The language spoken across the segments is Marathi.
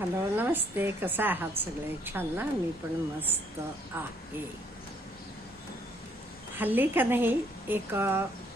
हॅलो नमस्ते कसं आहात सगळे छान ना मी पण मस्त आहे हल्ली का नाही एक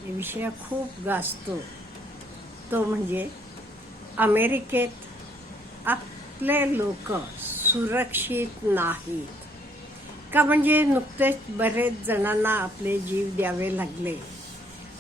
विषय खूप गाजतो तो म्हणजे अमेरिकेत आपले लोक सुरक्षित नाहीत का म्हणजे नुकतेच बरेच जणांना आपले जीव द्यावे लागले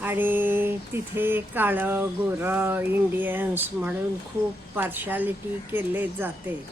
आणि तिथे काळं गोरं इंडियन्स म्हणून खूप पार्शालिटी केले जाते.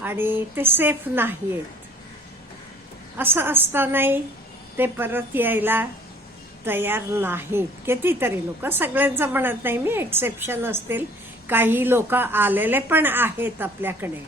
आणि ते सेफ नाही आहेत असं असतानाही ते परत यायला तयार नाहीत. कितीतरी लोक. सगळ्यांचं म्हणत नाही मी एक्सेप्शन असतील. काही लोक आलेले पण आहेत आपल्याकडे.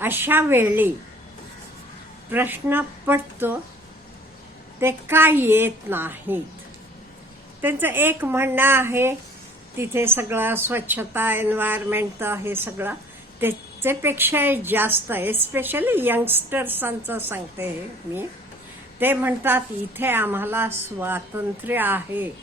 अशा वेळी प्रश्न पडतो ते का येत नाहीत. त्यांचं एक म्हणणं आहे तिथे सगळं स्वच्छता एन्व्हायरमेंट हे सगळं त्याच्यापेक्षा जास्त आहे. स्पेशली यंगस्टर्सांचं सांगते मी. ते म्हणतात इथे आम्हाला स्वातंत्र्य आहे.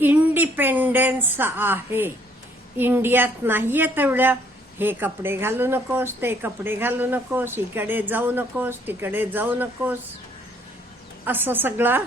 इंडिपेंडन्स आहे. इंडियात नाहीये तेवढं. हे कपडे घालू नकोस ते कपडे घालू नकोस इकडे जाऊ नकोस तिकडे जाऊ नकोस. असं सगळं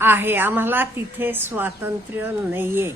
आहे. आम्हाला तिथे स्वातंत्र्य नाहीये.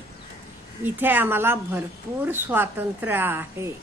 इथे आम्हाला भरपूर स्वातंत्र्य आहे.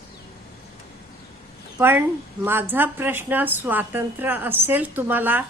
पण माझा प्रश्न स्वातंत्र्य असेल तुम्हाला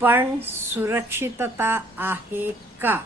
पण सुरक्षितता आहे का?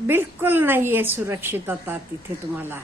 बिलकुल नाहीये सुरक्षितता तिथे तुम्हाला.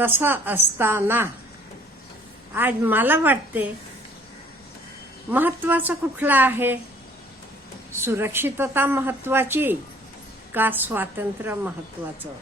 तसं असताना आज मला वाटते महत्वाचं कुठलं आहे? सुरक्षितता महत्वाची का स्वातंत्र्य महत्वाचं?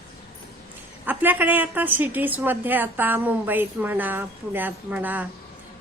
आपल्याकडे आता सिटीजमध्ये आता मुंबईत म्हणा पुण्यात म्हणा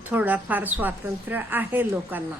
थोडंफार स्वातंत्र्य आहे लोकांना.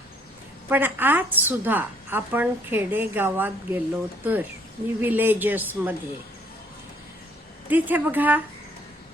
पण आज सुद्धा आपण खेडे गावात गेलो तर विलेजेसमध्ये. तिथे बघा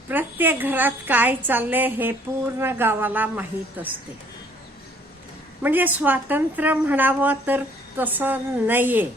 प्रत्येक घरात काय चाललंय हे पूर्ण गावाला माहीत असते. म्हणजे स्वातंत्र्य म्हणावं तर तसं नाही आहे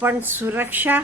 पण सुरक्षा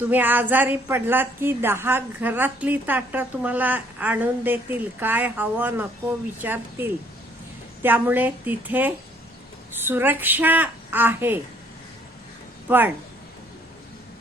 तुम्ही आजारी पडलात की दहा घरातली ताटं तुम्हाला आणून देतील काय हवं नको विचारतील. त्यामुळे तिथे सुरक्षा आहे. पण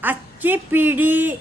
आजची पिढी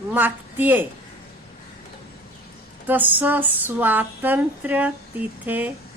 मागतीये. तसं स्वातंत्र्य तिथे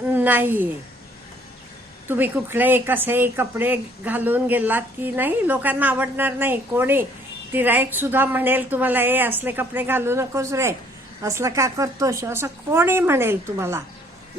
नाही. तुम्ही कुठलेही कसे कपडे घालून गेलात की नाही लोकांना आवडणार नाही. कोणी? तिराईक सुद्धा म्हणेल तुम्हाला हे असले कपडे घालू नकोस रे. असलं का करतोस? असं कोणी म्हणेल तुम्हाला.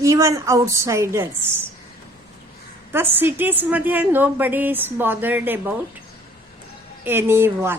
इवन आउटसाइडर्स तर सिटीजमध्ये nobody is bothered about anyone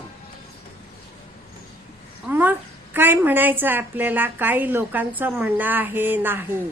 मग काय म्हणायचं आहे आपल्याला? काही लोकांचं म्हणणं आहे नाही.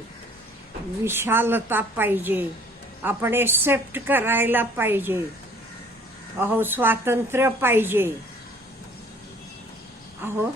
विशालता पाहिजे. आपण एक्सेप्ट करायला पाहिजे. अहो स्वातंत्र्य पाहिजे. अहो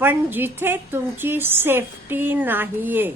पण जिथे तुमची सेफ्टी नाहीये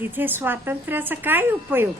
तिथे स्वातंत्र्याचा काय उपयोग?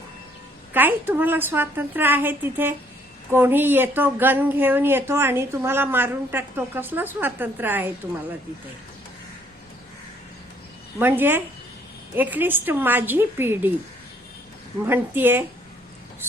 काय तुम्हाला स्वातंत्र्य आहे तिथे? कोणी येतो गन घेऊन येतो आणि तुम्हाला मारून टाकतो. कसलं स्वातंत्र्य आहे तुम्हाला तिथे? म्हणजे एटलिस्ट माझी पिढी म्हणतीये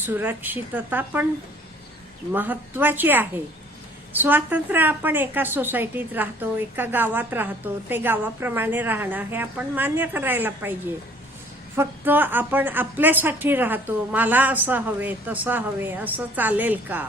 सुरक्षितता पण महत्वाची आहे. स्वातंत्र्य आपण एका सोसायटीत राहतो एका गावात राहतो ते गावाप्रमाणे राहणं हे आपण मान्य करायला पाहिजे. फक्त आपण आपल्यासाठी राहतो मला असं हवे तसं हवे असं चालेल का?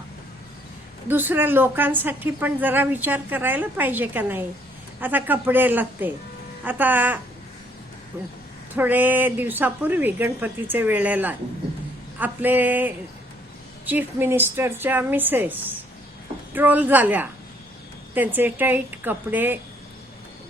दुसऱ्या लोकांसाठी पण जरा विचार करायला पाहिजे का नाही? आता कपडे लागते. आता थोडे दिवसापूर्वी गणपतीच्या वेळेला आपले चीफ मिनिस्टरच्या मिसेस ट्रोल झाल्या. त्यांचे टाईट कपडे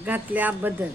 घातल्याबद्दल.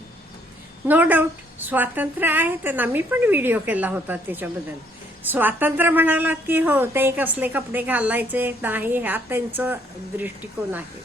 नो डाऊट स्वातंत्र्य आहे त्यांना मी पण व्हिडिओ केला होता त्याच्याबद्दल. स्वातंत्र्य म्हणालात की हो ते कसले कपडे घालायचे? नाही हा त्यांचं दृष्टिकोन आहे.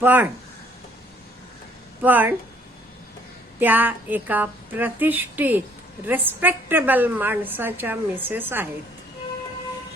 पण पण त्या एका प्रतिष्ठित रेस्पेक्टेबल माणसाच्या मिसेस आहेत.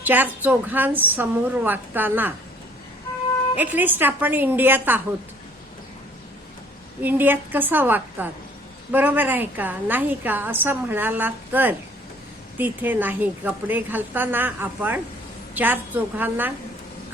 चार चौघांसमोर वागताना एटलिस्ट आपण इंडियात आहोत. इंडियात कसं वागतात? बरोबर आहे का? नाही का? असं म्हणाला तर तिथे नाही. कपडे घालताना आपण चार चौघांना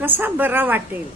कसं बरं वाटेल?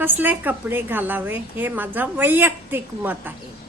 तसले कपडे घालावे? हे माझं वैयक्तिक मत आहे.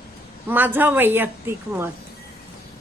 माझं वैयक्तिक मत.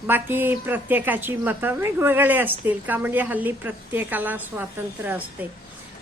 बाकी प्रत्येकाची मतं वेगवेगळे असतील का? म्हणजे हल्ली प्रत्येकाला स्वातंत्र्य असते.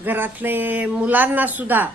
घरातले मुलांना सुद्धा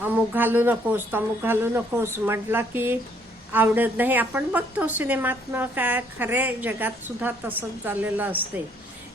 अमुक घालू नकोस तमुक घालू नकोस. म्हटलं की आवडत नाही. आपण बघतो सिनेमातनं काय खरे जगात सुद्धा तसंच झालेलं असते.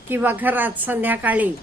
किंवा घरात संध्याकाळी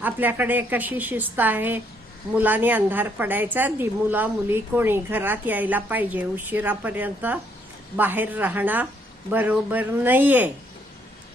आपल्याकडे कशी शिस्त आहे? मुलाने अंधार पडायचा दी मुला मुली कोणी घरात यायला पाहिजे उशिरापर्यंत बाहेर राहणं बरोबर नाहीये.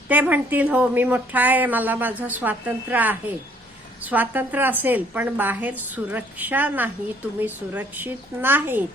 ते म्हणतील हो मी मोठा आहे मला माझं स्वातंत्र्य आहे. स्वातंत्र्य असेल पण बाहेर सुरक्षा नाही तुम्ही सुरक्षित नाहीत.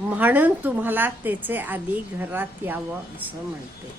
म्हणून तुम्हाला त्याचे आधी घरात यावं असं म्हणते.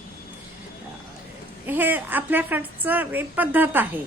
हे आपल्याकडचं पद्धत आहे.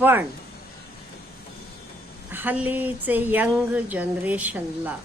पण हल्लीचे यंग जनरेशनला.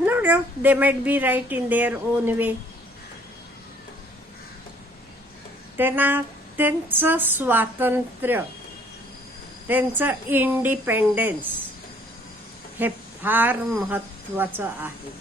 No doubt they might be right in their own way त्यांना त्यांचं स्वातंत्र्य त्यांचं इंडिपेंडन्स हे फार महत्वाचं आहे.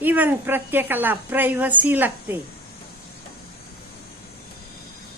इवन प्रत्येकाला प्रायव्हसी लागते.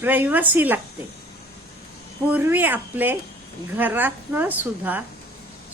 प्रायव्हसी लागते. पूर्वी आपले घरातनं सुद्धा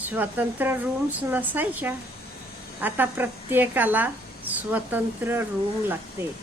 स्वतंत्र रूम्स नसायच्या. आता प्रत्येकाला स्वतंत्र रूम लागते.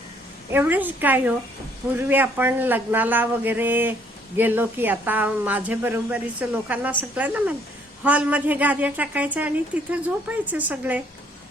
एवढेच काय हो? पूर्वी आपण लग्नाला वगैरे गेलो की आता माझ्या बरोबरीच्या लोकांना सगळ्यांना म्हण हॉलमध्ये गाद्या टाकायच्या आणि तिथे झोपायचे सगळे.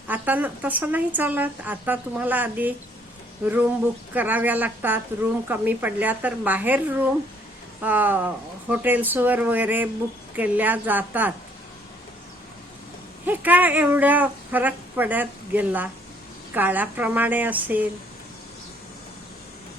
आता न- तसं नाही चालत. आता तुम्हाला आधी रूम बुक कराव्या लागतात. रूम कमी पडल्या तर बाहेर रूम हॉटेल्सवर वगैरे बुक केल्या जातात. हे काय एवढं फरक पडत गेला? काळाप्रमाणे असेल.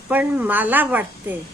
पण मला वाटते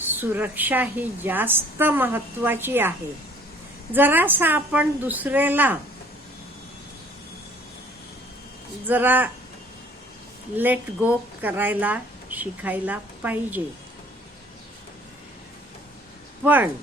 सुरक्षा ही जास्त महत्वाची आहे. जरासा आपण दुसऱ्याला जरा लेट गो करायला शिकायला पाहिजे. पण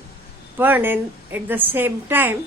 पण एट द सेम टाइम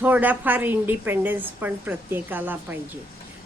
थोडाफार इंडिपेंडन्स पण प्रत्येकाला पाहिजे.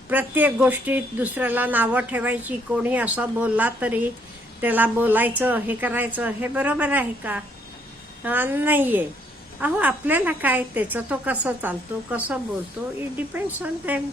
प्रत्येक गोष्टीत दुसऱ्याला नावं ठेवायची कोणी असं बोलला तरी त्याला बोलायचं हे करायचं हे बरोबर आहे का? नाही नाहीये. अहो आपल्याला काय त्याचं तो कसं चालतो कसं बोलतो इट डिपेंड्स ऑन देम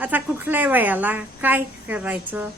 आता कुठल्याही वयाला काय करायचं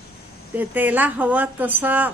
ते त्याला हवं तसं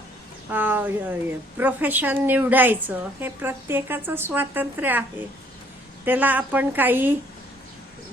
प्रोफेशन निवडायचं. हे प्रत्येकाचं स्वातंत्र्य आहे. त्याला आपण काही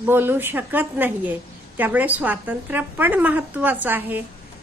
बोलू शकत नाहीये. त्यामुळे स्वातंत्र्य पण महत्वाचं आहे.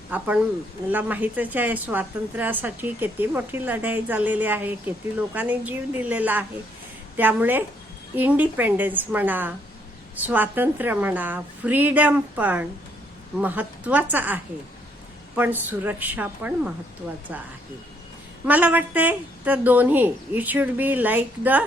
आपण मला माहीतच आहे स्वातंत्र्यासाठी किती मोठी लढाई झालेली आहे किती लोकांनी जीव दिलेला आहे. त्यामुळे इंडिपेंडन्स म्हणा स्वातंत्र्य म्हणा फ्रीडम पण महत्वाचं आहे. पण सुरक्षा पण महत्त्वाचा आहे. मला वाटतंय तर दोन्ही it should be like the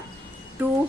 two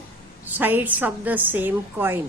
sides of the same coin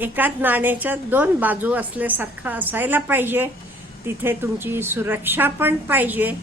एकाच नाण्याच्या दोन बाजू असल्यासारखं असायला पाहिजे. तिथे तुमची सुरक्षा पण पाहिजे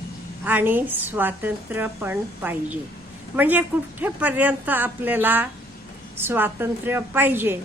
आणि स्वातंत्र्य पण पाहिजे. म्हणजे कुठेपर्यंत आपल्याला स्वातंत्र्य पाहिजे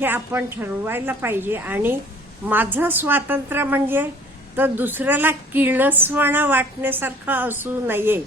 हे आपण ठरवायला पाहिजे आणि माझं स्वातंत्र्य म्हणजे तर दुसऱ्याला किळसवाणं वाटण्यासारखं असू नये.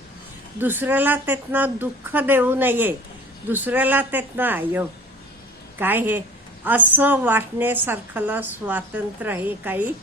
दुसऱ्याला त्यातनं दुःख देऊ नये. दुसऱ्याला त्यातनं आय काय हे? असं वाटण्यासारखं स्वातंत्र्य हे काही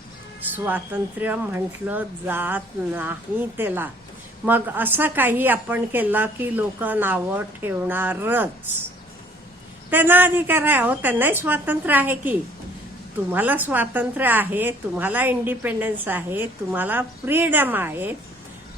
स्वातंत्र्य म्हटलं जात नाही त्याला. मग असं काही आपण केलं की लोक नावं ठेवणारच. त्यांना अधिकार आहे अहो त्यांनाही स्वातंत्र्य आहे की. तुम्हाला स्वातंत्र्य आहे तुम्हाला इंडिपेंडन्स आहे तुम्हाला फ्रीडम आहे.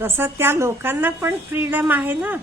तसं त्या लोकांना पण फ्रीडम आहे ना.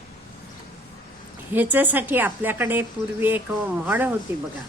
ह्याच्यासाठी आपल्याकडे पूर्वी एक म्हण होती बघा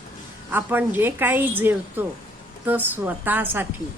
आपण जे काही जेवतो तो स्वतःसाठी.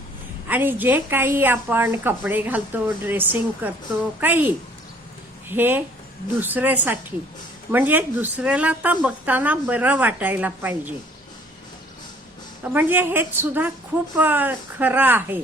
आणि जे काही आपण कपडे घालतो ड्रेसिंग करतो काही हे दुसऱ्यासाठी. म्हणजे दुसऱ्याला तर बघताना बरं वाटायला पाहिजे. म्हणजे हे सुद्धा खूप खरं आहे.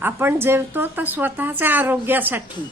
आपण जेवतो तर स्वतःच्या आरोग्यासाठी.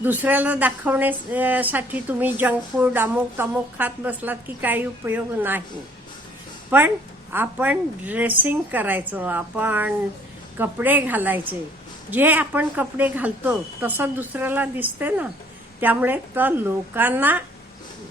दुसऱ्याला दाखवण्यासाठी तुम्ही जंक फूड अमुक तमुक खात बसलात की काही उपयोग नाही. पण आपण ड्रेसिंग करायचं आपण कपडे घालायचे. जे आपण कपडे घालतो तसं दुसऱ्याला दिसते ना. त्यामुळे तर लोकांना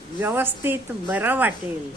व्यवस्थित बरं वाटेल.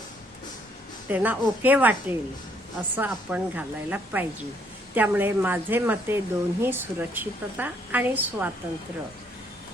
त्यांना ओके वाटेल. असं आपण घालायला पाहिजे. त्यामुळे माझे मते दोन्ही सुरक्षितता आणि स्वातंत्र्य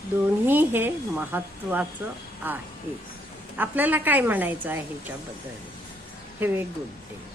दोन्ही हे महत्वाचं आहे. आपल्याला काय म्हणायचं आहे ह्याच्याबद्दल? हे वे गुड डे